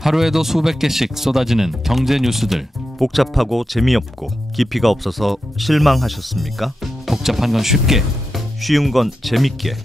하루에도 수백 개씩 쏟아지는 경제 뉴스들. 복잡하고 재미없고 깊이가 없어서 실망하셨습니까? 복잡한 건 쉽게, 쉬운 건 재밌게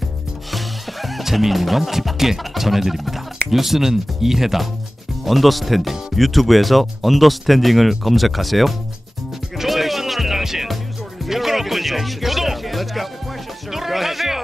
재미있는 건 깊게 전해드립니다. 뉴스는 이해다. 언더스탠딩 유튜브에서 언더스탠딩을 검색하세요. 좋아요 안 누른 당신 부끄럽군요. 구독 누르세요.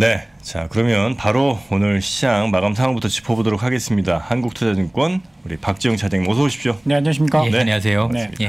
네, 자 그러면 바로 오늘 시장 마감 상황부터 짚어보도록 하겠습니다. 한국투자증권 우리 박제영 차장님 어서 오십시오. 네 안녕하십니까. 예, 네. 안녕하세요. 네. 예,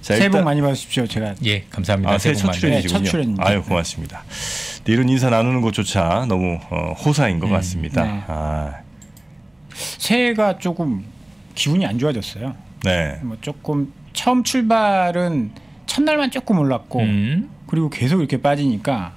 자, 새해 복 많이 받으십시오. 제가 예, 감사합니다. 아, 새해 첫 출연이시군요. 네, 첫 출연입니다. 아유 고맙습니다. 네, 이런 인사 나누는 것조차 너무 어, 호사인 것 같습니다. 네. 아, 새해가 조금 기분이 안 좋아졌어요. 네, 뭐 조금 처음 출발은 첫날만 조금 올랐고 음, 그리고 계속 이렇게 빠지니까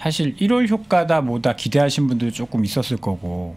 사실 1월 효과다 뭐다 기대하신 분들 조금 있었을 거고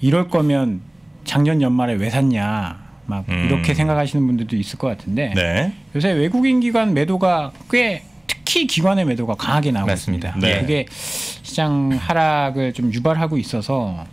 이럴 거면 작년 연말에 왜 샀냐 막 음. 이렇게 생각하시는 분들도 있을 것 같은데 네, 요새 외국인 기관 매도가 꽤 특히 기관의 매도가 강하게 나오고 맞습니다. 있습니다. 네. 그게 시장 하락을 좀 유발하고 있어서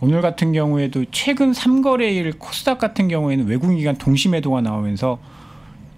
오늘 같은 경우에도 최근 3거래일 코스닥 같은 경우에는 외국인 기관 동시 매도가 나오면서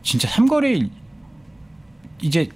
진짜 3거래일 이제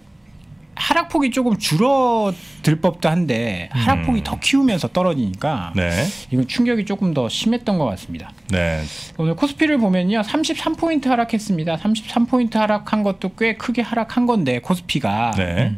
하락폭이 조금 줄어들 법도 한데 하락폭이 음. 더 키우면서 떨어지니까 네, 이건 충격이 조금 더 심했던 것 같습니다. 네, 오늘 코스피를 보면요. 33포인트 하락했습니다. 33포인트 하락한 것도 꽤 크게 하락한 건데 코스피가 네,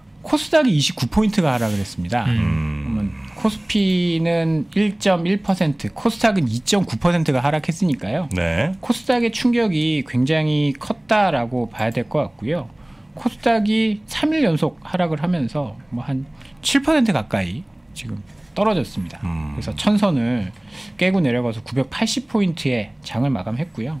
코스닥이 29포인트가 하락을 했습니다. 음, 코스피는 1.1%, 코스닥은 2.9%가 하락했으니까요. 네, 코스닥의 충격이 굉장히 컸다라고 봐야 될 것 같고요. 코스닥이 3일 연속 하락을 하면서 뭐 한 7% 가까이 지금 떨어졌습니다. 음. 그래서 천선을 깨고 내려가서 980포인트에 장을 마감했고요.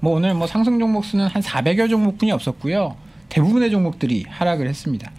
뭐 오늘 뭐 상승 종목 수는 한 400여 종목뿐이 없었고요. 대부분의 종목들이 하락을 했습니다.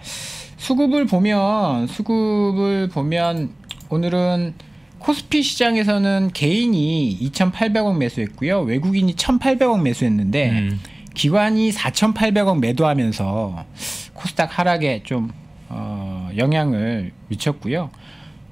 수급을 보면 수급을 보면 오늘은 코스피 시장에서는 개인이 2,800억 매수했고요. 외국인이 1,800억 매수했는데 음, 기관이 4,800억 매도하면서 코스닥 하락에 좀 어, 영향을 미쳤고요.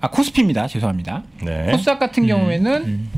아 코스피입니다. 죄송합니다. 네, 코스닥 같은 경우에는 음.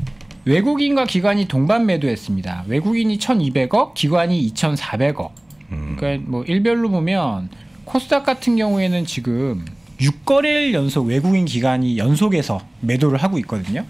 외국인과 기관이 동반 매도했습니다. 외국인이 1,200억, 기관이 2,400억. 음, 그러니까 뭐 일별로 보면 코스닥 같은 경우에는 지금 6거래일 연속 외국인 기관이 연속해서 매도를 하고 있거든요.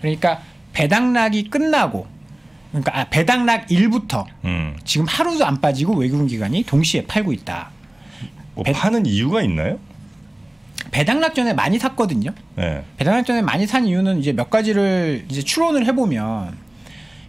그러니까 배당락이 끝나고 그러니까 아, 배당락 일부터 음, 지금 하루도 안 빠지고 외국인 기관이 동시에 팔고 있다. 뭐 배- 파는 이유가 있나요? 배당락 전에 많이 샀거든요. 네, 배당락 전에 많이 산 이유는 이제 몇 가지를 이제 추론을 해보면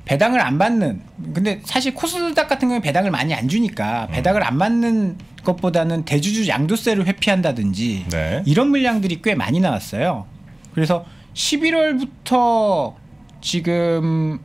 배당을 안 받는 근데 사실 코스닥 같은 경우는 배당을 많이 안 주니까 배당을 안 받는 것보다는 대주주 양도세를 회피한다든지 네, 이런 물량들이 꽤 많이 나왔어요. 그래서 11월부터 지금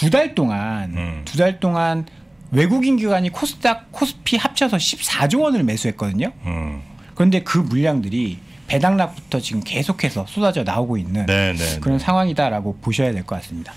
두 달 동안 음. 두달 동안 외국인 기관이 코스닥 코스피 합쳐서 14조 원을 매수했거든요. 음, 그런데 그 물량들이 배당락부터 지금 계속해서 쏟아져 나오고 있는 네, 네, 그런 네. 상황이다라고 보셔야 될 것 같습니다.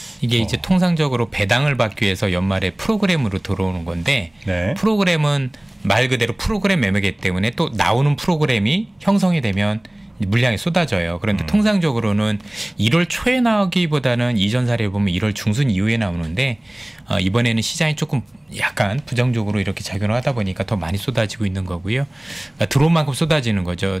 이게 이제 통상적으로 배당을 받기 위해서 연말에 프로그램으로 들어오는 건데 네, 프로그램은 말 그대로 프로그램 매매기 때문에 또 나오는 프로그램이 형성이 되면 물량이 쏟아져요. 그런데 음. 통상적으로는 1월 초에 나오기보다는 이전 사례를 보면 1월 중순 이후에 나오는데 어, 이번에는 시장이 조금 약간 부정적으로 이렇게 작용을 하다 보니까 더 많이 쏟아지고 있는 거고요. 그러니까 들어온 만큼 쏟아지는 거죠.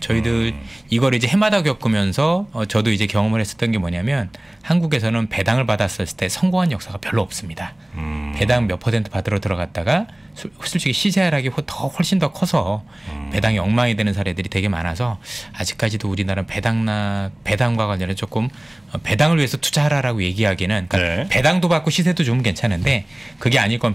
저희들 음. 이걸 이제 해마다 겪으면서 어, 저도 이제 경험을 했었던 게 뭐냐면 한국에서는 배당을 받았을 때 성공한 역사가 별로 없습니다. 음, 배당 몇 퍼센트 받으러 들어갔다가 수- 솔직히 시세 하락이 호- 더 훨씬 더 커서 음. 배당이 엉망이 되는 사례들이 되게 많아서 아직까지도 우리나라 배당나 배당과 관련해 조금 어, 배당을 위해서 투자하라라고 얘기하기는 그러니까 네. 배당도 받고 시세도 좀 괜찮은데 그게 아닐 건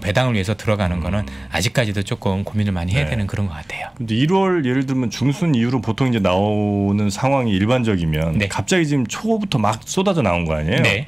배당을 위해서 들어가는 거는 아직까지도 조금 고민을 많이 해야 음. 네. 되는 그런 것 같아요. 근데 1월 예를 들면 중순 이후로 보통 이제 나오는 상황이 일반적이면 네. 갑자기 지금 초부터 막 쏟아져 나온 거 아니에요? 네.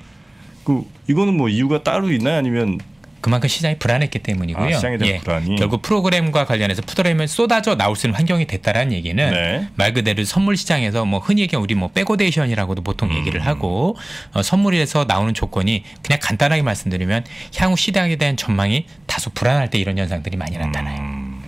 그 이거는 뭐 이유가 따로 있나요? 아니면 그만큼 시장이 불안했기 때문이고요. 예. 아, 시장에 대한 불안이. 결국 프로그램과 관련해서 프로그램을 쏟아져 나올 수 있는 환경이 됐다라는 얘기는 네. 말 그대로 선물 시장에서 뭐 흔히 얘기하는 우리 뭐 backwardation이라고도 보통 음. 얘기를 하고 어, 선물에서 나오는 조건이 그냥 간단하게 말씀드리면 향후 시장에 대한 전망이 다소 불안할 때 이런 현상들이 많이 나타나요. 음.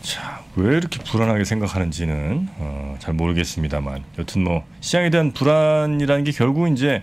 자, 왜 이렇게 불안하게 생각하는지는 어, 잘 모르겠습니다만 여튼 뭐 시장에 대한 불안이라는 게 결국 이제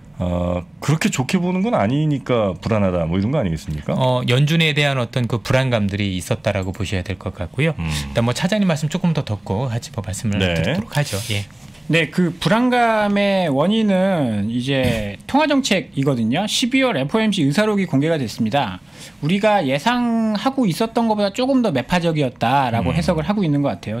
어, 그렇게 좋게 보는 건 아니니까 불안하다 뭐 이런 거 아니겠습니까? 어, 연준에 대한 어떤 그 불안감들이 있었다라고 보셔야 될 것 같고요. 음. 일단 뭐 차장님 말씀 조금 더 듣고 같이 뭐 말씀을 네. 드리도록 하죠. 예. 네, 그 불안감의 원인은 이제 통화 정책이거든요. 12월 FOMC 의사록이 공개가 됐습니다. 우리가 예상하고 있었던 것보다 조금 더 매파적이었다라고 해석을 하고 있는 것 같아요.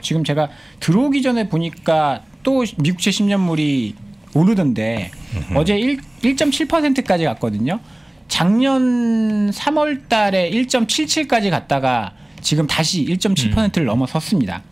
지금 제가 들어오기 전에 보니까 또 미국채 10년물이 오르던데 어제 1, 1.7%까지 갔거든요. 작년 3월 달에 1.77까지 갔다가 지금 다시 1.7%를 넘어섰습니다.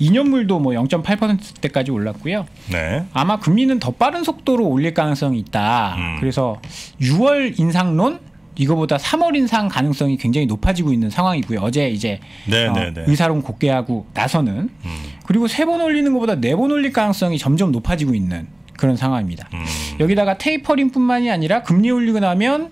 2년물도 뭐 0.8%대까지 올랐고요. 네. 아마 금리는 더 빠른 속도로 올릴 가능성이 있다. 음. 그래서 6월 인상론 이거보다 3월 인상 가능성이 굉장히 높아지고 있는 상황이고요. 어제 이제 네, 어, 네, 네. 의사론 곡개하고 나서는 음. 그리고 세 번 올리는 것보다 네 번 올릴 가능성이 점점 높아지고 있는 그런 상황입니다. 음. 여기다가 테이퍼링뿐만이 아니라 금리 올리고 나면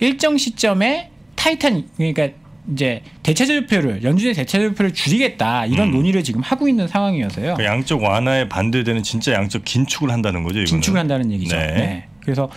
일정 시점에 타이탄 그러니까 이제 대체제표를 연준의 대체제표를 줄이겠다 이런 음. 논의를 지금 하고 있는 상황이어서요. 그 양적 완화에 반대되는 진짜 양적 긴축을 한다는 거죠. 이거는. 진축을 한다는 얘기죠. 네. 네. 그래서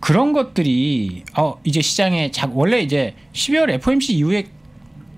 그런 것들이 어 이제 시장에 자, 원래 이제 12월 FOMC 이후에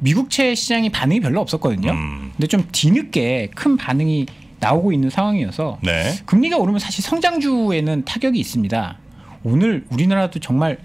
미국채 시장이 반응이 별로 없었거든요. 음. 근데 좀 뒤늦게 큰 반응이 나오고 있는 상황이어서 네. 금리가 오르면 사실 성장주에는 타격이 있습니다. 오늘 우리나라도 정말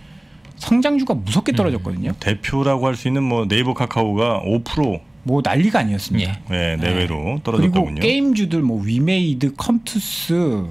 성장주가 무섭게 떨어졌거든요. 대표라고 할 수 있는 뭐 네이버 카카오가 5%뭐 난리가 아니었습니다. 예. 네, 내외로 그리고 떨어졌더군요. 게임주들 뭐 위메이드, 컴투스,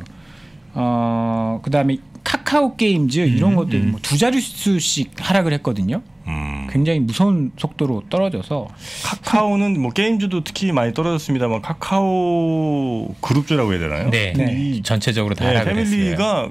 어 그다음에 카카오 게임즈 이런 것들 뭐두 자릿수씩 하락을 했거든요. 음. 굉장히 무서운 속도로 떨어져서 카카오는 뭐 게임주도 특히 많이 떨어졌습니다만 카카오 그룹주라고 해야 되나요? 네. 네. 이 전체적으로 다 네, 하락을 했어요. 패밀리가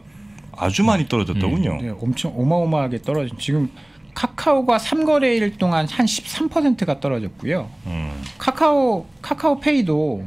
아주 많이 떨어졌더군요. 네, 엄청 어마어마하게 떨어진 지금 카카오가 3거래일 동안 한 13%가 떨어졌고요. 음. 카카오 카카오페이도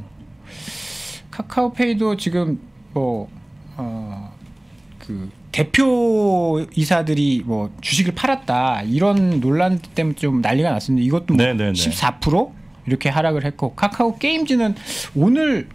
카카오페이도 지금 뭐, 뭐어그 대표 이사들이 뭐 주식을 팔았다 이런 논란 때문에 좀 난리가 났습니다. 이것도 뭐 네네네. 14% 이렇게 하락을 했고 카카오 게임즈는 오늘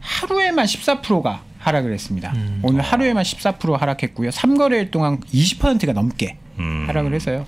하루에만 14%가 하락을 했습니다. 음. 오늘 하루에만 14% 하락했고요. 3거래일 동안 20%가 넘게 음. 하락을 해서요.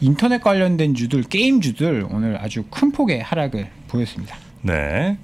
인터넷 관련된 주들, 게임 주들 오늘 아주 큰 폭의 하락을 보였습니다. 네.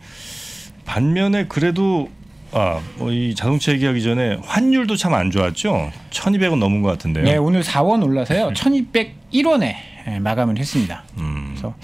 반면에 그래도 아, 뭐이 자동차 얘기하기 전에 환율도 참 안 좋았죠. 1,200원 넘은 것 같은데요. 네, 오늘 4원 올라서요. 1201원에 마감을 했습니다. 음. 그래서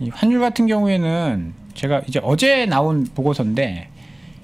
이 환율 같은 경우에는 제가 이제 어제 나온 보고서인데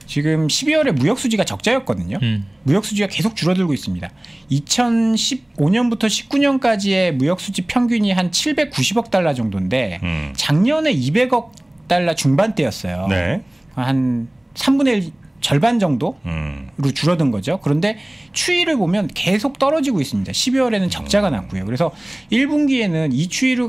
지금 12월에 무역 수지가 적자였거든요. 음. 무역 수지가 계속 줄어들고 있습니다. 2015년부터 19년까지의 무역 수지 평균이 한 790억 달러 정도인데 음. 작년에 200억 달러 중반대였어요. 네. 한 3분의 1 절반 정도 음. 로 줄어든 거죠. 그런데 추이를 보면 계속 떨어지고 있습니다. 12월에는 적자가 났고요. 그래서 1분기에는 이 추이로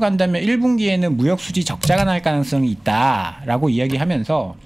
간다면 1분기에는 무역 수지 적자가 날 가능성이 있다라고 이야기하면서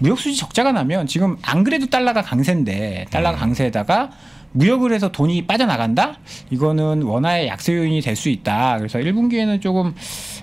무역 수지 적자가 나면 지금 안 그래도 달러가 강세인데 달러가 강세에다가 무역을 해서 돈이 빠져나간다? 이거는 원화의 약세 요인이 될 수 있다. 그래서 1분기에는 조금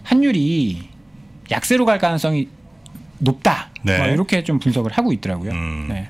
환율이 약세로 갈 가능성이 높다. 네. 뭐 이렇게 좀 분석을 하고 있더라고요. 음. 네.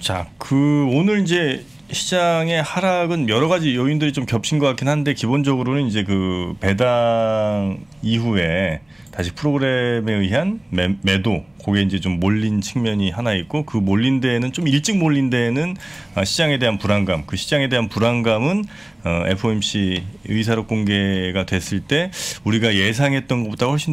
자, 그 오늘 이제 시장의 하락은 여러 가지 요인들이 좀 겹친 것 같긴 한데 기본적으로는 이제 그 배당 이후에 다시 프로그램에 의한 매, 매도 그게 이제 좀 몰린 측면이 하나 있고 그 몰린 데에는 좀 일찍 몰린 데에는 아, 시장에 대한 불안감 그 시장에 대한 불안감은 어, FOMC 의사록 공개가 됐을 때 우리가 예상했던 것보다 훨씬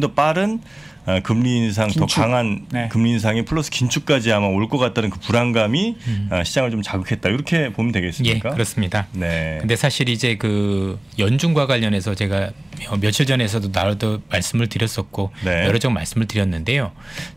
더 빠른 아, 금리 인상 더 긴축. 강한 네. 금리 인상이 플러스 긴축까지 아마 올 것 같다는 그 불안감이 아, 시장을 좀 자극했다 이렇게 보면 예, 되겠습니까? 그렇습니다. 네. 근데 사실 이제 그 연준과 관련해서 제가 어, 며칠 전에서도 나도 말씀을 드렸었고 네. 여러 정 말씀을 드렸는데요.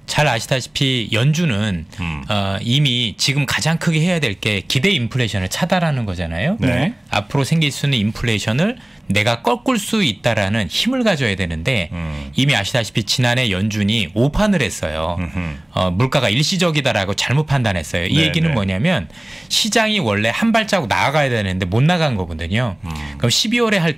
잘 아시다시피 연준은 음. 어, 이미 지금 가장 크게 해야 될 게 기대 인플레이션을 차단하는 거잖아요. 네. 앞으로 생길 수 있는 인플레이션을 내가 꺾을 수 있다라는 힘을 가져야 되는데 음. 이미 아시다시피 지난해 연준이 오판을 했어요. 음흠. 어, 물가가 일시적이다라고 잘못 판단했어요. 이 네, 얘기는 네. 뭐냐면 시장이 원래 한 발자국 나아가야 되는데 못 나간 거거든요. 음. 그럼 12월에 할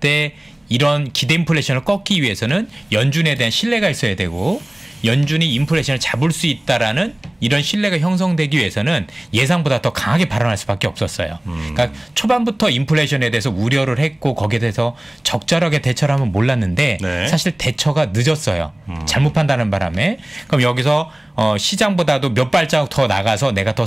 때 이런 기대 인플레이션을 꺾기 위해서는 연준에 대한 신뢰가 있어야 되고 연준이 인플레이션을 잡을 수 있다라는 이런 신뢰가 형성되기 위해서는 예상보다 더 강하게 발언할 수밖에 없었어요. 그러니까 초반부터 인플레이션에 대해서 우려를 했고 거기에 대해서 적절하게 대처를 하면 몰랐는데 네. 사실 대처가 늦었어요. 잘못 판단한 바람에 그럼 여기서 어, 시장보다도 몇 발자국 더 나가서 내가 더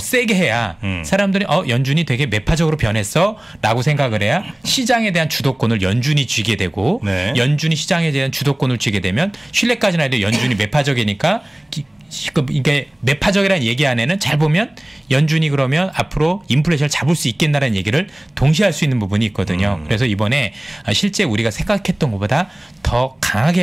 세게 해야 음. 사람들이 어 연준이 되게 매파적으로 변했어라고 생각을 해야 시장에 대한 주도권을 연준이 쥐게 되고 네. 연준이 시장에 대한 주도권을 쥐게 되면 신뢰까지는 해도 연준이 매파적이니까 기- 그 이게 매파적이라는 얘기 안에는 잘 보면 연준이 그러면 앞으로 인플레이션을 잡을 수 있겠나라는 얘기를 동시에 할 수 있는 부분이 있거든요. 음. 그래서 이번에 아, 실제 우리가 생각했던 것보다 더 강하게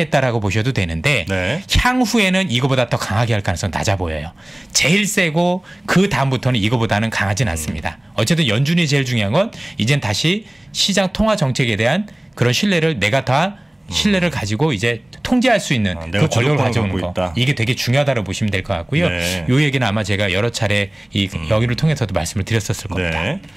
했다라고 보셔도 되는데 네. 향후에는 이거보다 더 강하게 할 가능성 낮아 보여요. 제일 세고 그 다음부터는 이거보다는 강하진 않습니다. 어쨌든 연준이 제일 중요한 건 이젠 다시 시장 통화 정책에 대한 그런 신뢰를 내가 다 신뢰를 가지고 이제 통제할 수 있는 아, 그 권력을 가져오는 거 있다. 이게 되게 중요하다고 보시면 될 것 같고요. 네. 요 얘기는 아마 제가 여러 차례 이 여기를 통해서도 말씀을 드렸었을 겁니다. 네.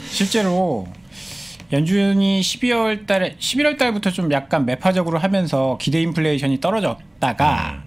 실제로 연준이 12월 달에 11월 달부터 좀 약간 매파적으로 하면서 기대 인플레이션이 떨어졌다가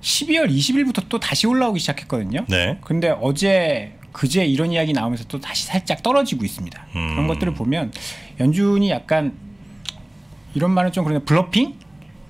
12월 20일부터 또 다시 올라오기 시작했거든요. 네. 근데 어제 그제 이런 이야기 나오면서 또 다시 살짝 떨어지고 있습니다. 음. 그런 것들을 보면 연준이 약간 이런 말은 좀 그런데 bluffing?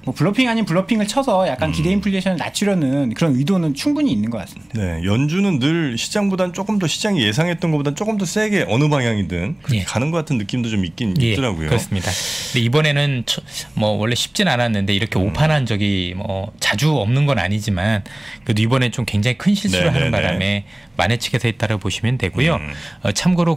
뭐 bluffing 아닌 bluffing을 쳐서 약간 음. 기대 인플레이션을 낮추려는 그런 의도는 충분히 있는 것 같습니다. 네, 연준은 늘 시장보단 조금 더 시장이 예상했던 것보다 조금 더 세게 어느 방향이든 그렇게 예. 가는 것 같은 느낌도 좀 있긴 예, 있더라고요. 그렇습니다. 근데 이번에는 처- 뭐 원래 쉽진 않았는데 이렇게 음. 오판한 적이 뭐 자주 없는 건 아니지만 그래도 이번에 좀 굉장히 큰 실수를 네, 하는 네, 바람에 만회 측에서 했다고 보시면 되고요. 음. 어, 참고로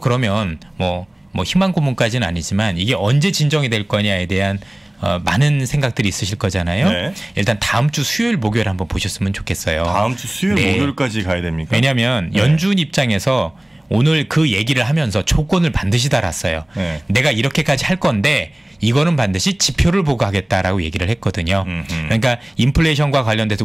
그러면 뭐 뭐 희망 고문까지는 아니지만 이게 언제 진정이 될 거냐에 대한 어, 많은 생각들이 있으실 거잖아요. 네. 일단 다음 주 수요일 목요일 한번 보셨으면 좋겠어요. 다음 주 수요일 네. 목요일까지 가야 됩니까? 왜냐하면 네. 연준 입장에서 오늘 그 얘기를 하면서 조건을 반드시 달았어요. 네. 내가 이렇게까지 할 건데 이거는 반드시 지표를 보고 하겠다라고 얘기를 했거든요. 음, 음. 그러니까 인플레이션과 관련돼서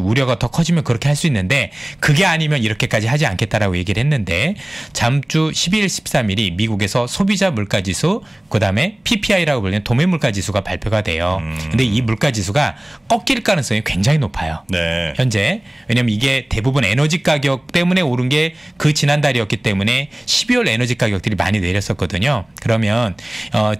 우려가 더 커지면 그렇게 할 수 있는데 그게 아니면 이렇게까지 하지 않겠다라고 얘기를 했는데 다음 주 12일, 13일이 미국에서 소비자 물가 지수, 그다음에 PPI라고 불리는 도매 물가 지수가 발표가 돼요. 음. 근데 이 물가 지수가 꺾일 가능성이 굉장히 높아요. 네. 현재 왜냐면 이게 대부분 에너지 가격 때문에 오른 게 그 지난달이었기 때문에 12월 에너지 가격들이 많이 내렸었거든요. 그러면 어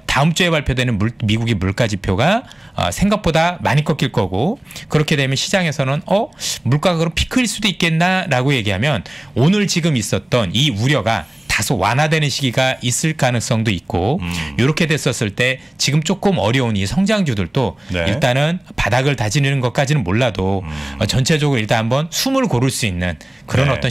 다음 주에 발표되는 물, 미국의 물가 지표가 어 생각보다 많이 꺾일 거고 그렇게 되면 시장에서는 어 물가가 그럼 피크일 수도 있겠나라고 얘기하면 오늘 지금 있었던 이 우려가 다소 완화되는 시기가 있을 가능성도 있고 음. 이렇게 됐었을 때 지금 조금 어려운 이 성장주들도 네. 일단은 바닥을 다지는 것까지는 몰라도 어, 전체적으로 일단 한번 숨을 고를 수 있는 그런 네. 어떤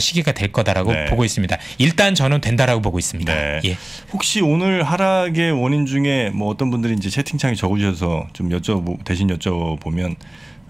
시기가 될 거다라고 네. 보고 있습니다. 일단 저는 된다라고 보고 있습니다. 네. 예. 혹시 오늘 하락의 원인 중에 뭐 어떤 분들이 이제 채팅창에 적어주셔서 좀 여쭤보 대신 여쭤보면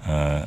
어,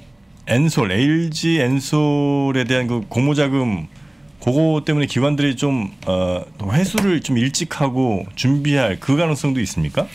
엔솔 LG 엔솔에 대한 그 공모자금 그거 때문에 기관들이 좀 어, 회수를 좀 일찍 하고 준비할 그 가능성도 있습니까?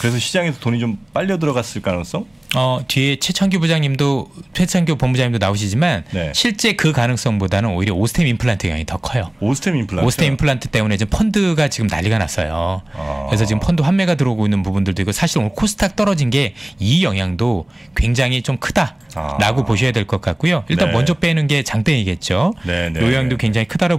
그래서 시장에서 돈이 좀 빨려 들어갔을 가능성? 어, 뒤에 최창규 부장님도 최창규 본부장님도 나오시지만 네. 실제 그 가능성보다는 오히려 오스템 임플란트 영향이 더 커요. 오스템 임플란트. 오스템 임플란트 때문에 지금 펀드가 지금 난리가 났어요. 아. 그래서 지금 펀드 환매가 들어오고 있는 부분들도 있고 사실 오늘 코스닥 떨어진 게 이 영향도 굉장히 좀 크다라고 아. 보셔야 될 것 같고요. 일단 네. 먼저 빼는 게 장땡이겠죠. 네, 네, 요 영향도 네. 굉장히 크다고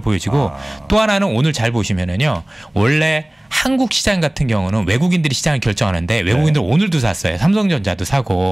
보여지고 아. 또 하나는 오늘 잘 보시면은요. 원래 한국 시장 같은 경우는 외국인들이 시장을 결정하는데 외국인들 네. 오늘도 샀어요. 삼성전자도 사고.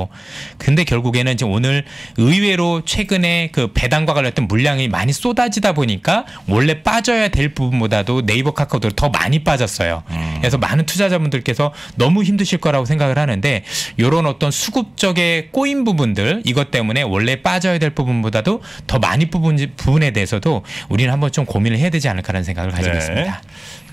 근데 결국에는 지금 오늘 의외로 최근에 그 배당과 관련된 물량이 많이 쏟아지다 보니까 원래 빠져야 될 부분보다도 네이버 카카오도 더 많이 빠졌어요. 음. 그래서 많은 투자자분들께서 너무 힘드실 거라고 생각을 하는데 이런 어떤 수급적에 꼬인 부분들 이것 때문에 원래 빠져야 될 부분보다도 더 많이 부분 부분에 대해서도 우리는 한번 좀 고민을 해야 되지 않을까라는 생각을 가지고 네. 있습니다.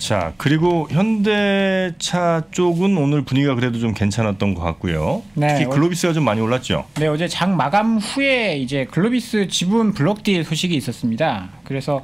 자 그리고 현대차 쪽은 오늘 분위기가 그래도 좀 괜찮았던 것 같고요. 네, 특히 어- 글로비스가 좀 많이 올랐죠. 네, 어제 장 마감 후에 이제 글로비스 지분 블록딜 소식이 있었습니다. 그래서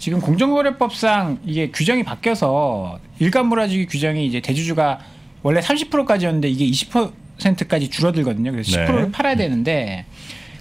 지금 공정거래법상 이게 규정이 바뀌어서 일감 몰아주기 규정이 이제 대주주가 원래 30%까지였는데 이게 20%까지 줄어들거든요. 그래서 네. 10%를 팔아야 되는데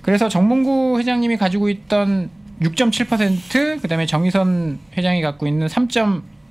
그래서 정몽구 회장님이 가지고 있던 6.7% 그다음에 정의선 회장이 갖고 있는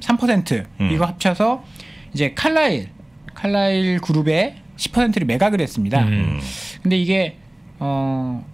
3.3% 음. 이거 합쳐서 이제 칼라일 칼라일 그룹의 10%를 매각을 했습니다. 음. 근데 이게 어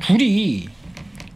둘이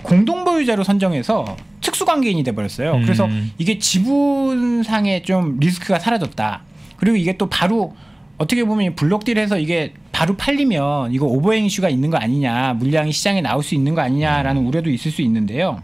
공동 보유자로 선정해서 특수 관계인이 돼 버렸어요. 음. 그래서 이게 지분상의 좀 리스크가 사라졌다. 그리고 이게 또 바로 어떻게 보면 블록딜해서 이게 바로 팔리면 이거 오버행 이슈가 있는 거 아니냐, 물량이 시장에 나올 수 있는 거 아니냐라는 우려도 있을 수 있는데요.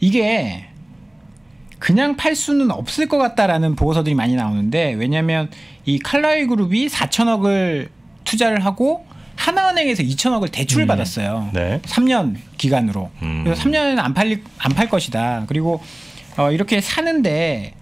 이게 그냥 팔 수는 없을 것 같다라는 보고서들이 많이 나오는데 왜냐하면 이 칼라이 그룹이 4천억을 투자를 하고 하나은행에서 2천억을 대출을 음. 받았어요. 네. 3년 기간으로. 음. 그래서 3년에는 안 팔릴 안 팔 것이다. 그리고 어, 이렇게 사는데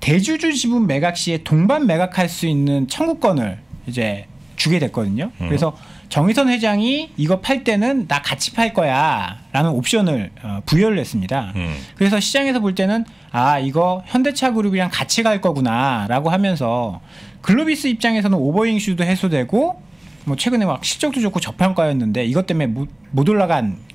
대주주 지분 매각 시에 동반 매각할 수 있는 청구권을 이제 주게 됐거든요. 음. 그래서 정의선 회장이 이거 팔 때는 나 같이 팔 거야 라는 옵션을 어, 부여를 했습니다. 음. 그래서 시장에서 볼 때는 아 이거 현대차 그룹이랑 같이 갈 거구나 라고 하면서 글로비스 입장에서는 오버잉 슈도 해소되고 뭐 최근에 막 실적도 좋고 저평가였는데 이것 때문에 못, 못 올라간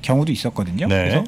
경우도 있었거든요. 네. 그래서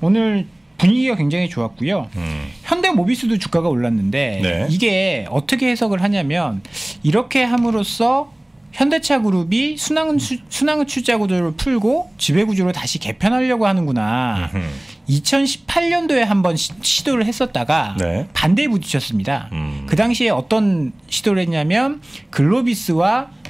오늘 분위기가 굉장히 좋았고요. 음. 현대 모비스도 주가가 올랐는데 네. 이게 어떻게 해석을 하냐면 이렇게 함으로써 현대차 그룹이 순환 순환 투자 구조를 풀고 지배 구조를 다시 개편하려고 하는구나. 음. 2018년도에 한번 시- 시도를 했었다가 네. 반대에 부딪혔습니다. 음. 그 당시에 어떤 시도를 했냐면 글로비스와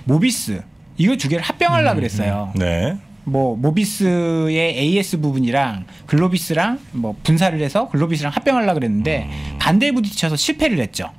모비스 이거 두 개를 합병하려고 그랬어요. 네. 뭐 모비스의 AS 부분이랑 글로비스랑 뭐 분사를 해서 글로비스랑 합병하려고 그랬는데 반대에 부딪혀서 실패를 했죠.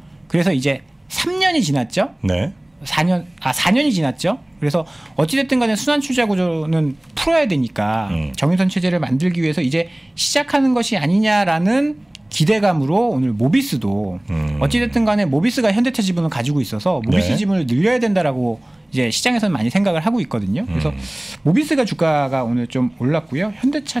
그래서 이제 3년이 지났죠. 네. 4년 아 4년이 지났죠. 그래서 어찌 됐든 간에 순환 투자 구조는 풀어야 되니까 음. 정유선 체제를 만들기 위해서 이제 시작하는 것이 아니냐라는 기대감으로 오늘 모비스도 음. 어찌 됐든 간에 모비스가 현대차 지분을 가지고 있어서 모비스 네. 지분을 늘려야 된다라고 이제 시장에서는 많이 생각을 하고 있거든요. 그래서 음. 모비스가 주가가 오늘 좀 올랐고요. 현대차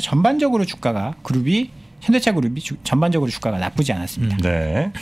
전반적으로 주가가 그룹이 현대차 그룹이 주- 전반적으로 주가가 나쁘지 않았습니다. 네.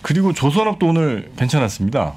그리고 조선업도 오늘 괜찮았습니다.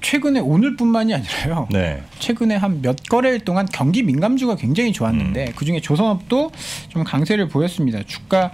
최근에 오늘뿐만이 아니라요. 네. 최근에 한 몇 거래일 동안 경기 민감주가 굉장히 좋았는데 음. 그중에 조선업도 좀 강세를 보였습니다. 주가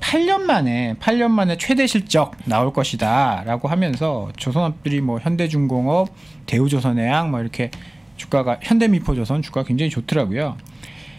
8년 만에 8년 만에 최대 실적 나올 것이다라고 하면서 조선업들이 뭐 현대중공업, 대우조선해양 뭐 이렇게 주가가 현대미포조선 주가 가 굉장히 좋더라고요.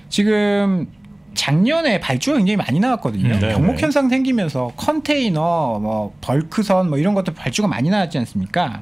지금 작년에 발주가 굉장히 많이 나왔거든요. 음, 네네. 병목 현상 생기면서 컨테이너, 뭐 벌크선 뭐 이런 것들 발주가 많이 나왔지 않습니까?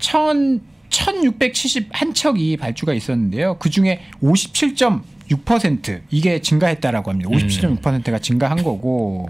천 1671척이 발주가 있었는데요. 그 중에 57.6% 이게 증가했다라고 합니다. 57.6%가 증가한 거고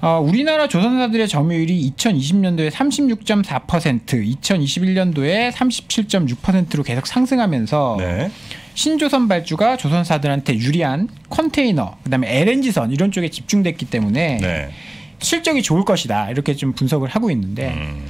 어, 우리나라 조선사들의 점유율이 2020년도에 36.4%, 2021년도에 37.6%로 계속 상승하면서 네. 신조선 발주가 조선사들한테 유리한 컨테이너, 그다음에 LNG선 이런 쪽에 집중됐기 때문에 네. 실적이 좋을 것이다 이렇게 좀 분석을 하고 있는데 음.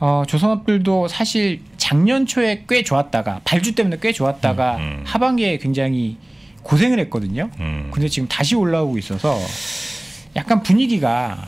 어, 조선업들도 사실 작년 초에 꽤 좋았다가 발주 때문에 꽤 좋았다가 음, 음. 하반기에 굉장히 고생을 했거든요. 음. 근데 지금 다시 올라오고 있어서 약간 분위기가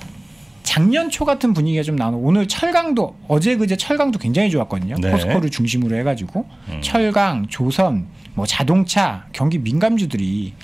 작년 초 같은 분위기가 좀 나오는 오늘 철강도 어제 그제 철강도 굉장히 좋았거든요. 네. 포스코를 중심으로 해가지고 음. 철강, 조선, 뭐 자동차, 경기 민감주들이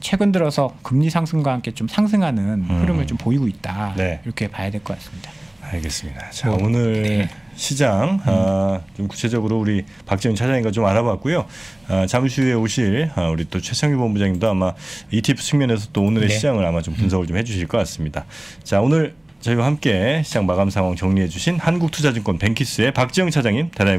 최근 들어서 금리 상승과 함께 좀 상승하는 흐름을 좀 보이고 있다. 음. 네. 이렇게 봐야 될 것 같습니다. 알겠습니다. 자 뭐, 오늘 네. 시장 아, 좀 구체적으로 우리 박재훈 차장님과 좀 알아봤고요. 아, 잠시 후에 오실 아, 우리 또 최성규 본부장님도 아마 ETF 측면에서 또 오늘의 네. 시장을 아마 좀 분석을 좀 해주실 것 같습니다. 자 오늘 저희와 함께 시장 마감 상황 정리해 주신 한국투자증권 뱅키스의 박재영 차장님 대단히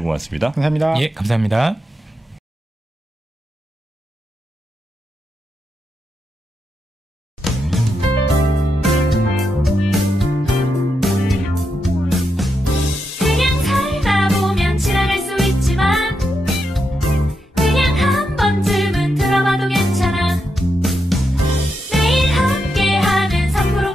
고맙습니다. 감사합니다. 예, 감사합니다.